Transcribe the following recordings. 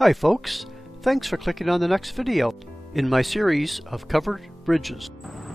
Hi folks, thanks for clicking on the next video in my series of covered bridges.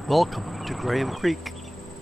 Welcome to Graham Creek,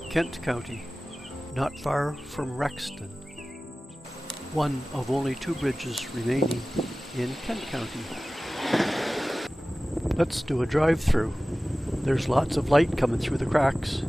Kent County, not far from Rexton. One of only two bridges remaining in Kent County. Let's do a drive-through. There's lots of light coming through the cracks,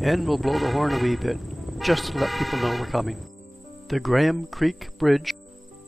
and we'll blow the horn a wee bit, just to let people know we're coming. The Graham Creek Bridge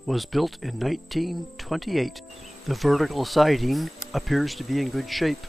was built in 1928. The vertical siding appears to be in good shape.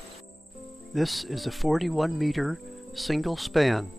This is a 41 meter single span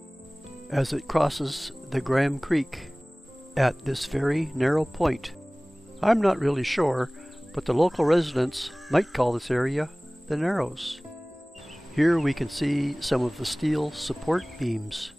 as it crosses the Graham Creek at this very narrow point. I'm not really sure, but the local residents might call this area the Narrows. Here we can see some of the steel support beams.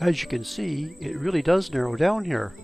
As you can see, it really does narrow down here.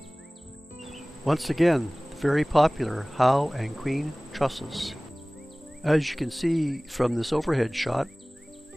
Once again, very popular Howe and Queen trusses. As you can see from this overhead shot,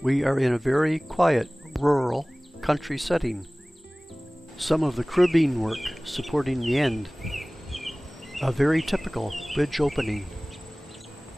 we are in a very quiet, rural, country setting. Some of the cribbing work supporting the end. A very typical bridge opening.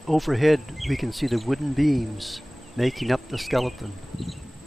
Overhead we can see the wooden beams making up the skeleton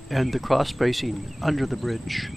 and the cross bracing under the bridge.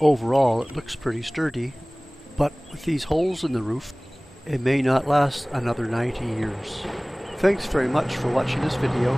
Overall it looks pretty sturdy, but with these holes in the roof it may not last another 90 years. Thanks very much for watching this video.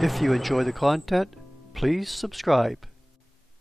If you enjoy the content, please subscribe.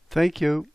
Thank you.